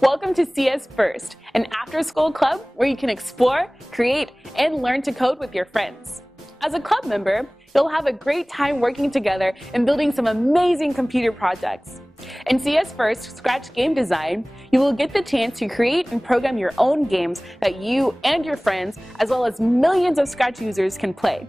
Welcome to CS First, an after-school club where you can explore, create, and learn to code with your friends. As a club member, you'll have a great time working together and building some amazing computer projects. In CS First Scratch Game Design, you will get the chance to create and program your own games that you and your friends, as well as millions of Scratch users, can play.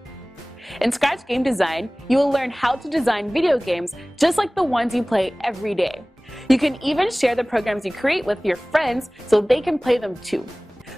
In Scratch Game Design, you will learn how to design video games just like the ones you play every day. You can even share the programs you create with your friends so they can play them too.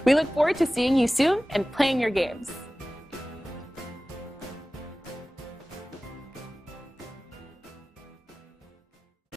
We look forward to seeing you soon and playing your games.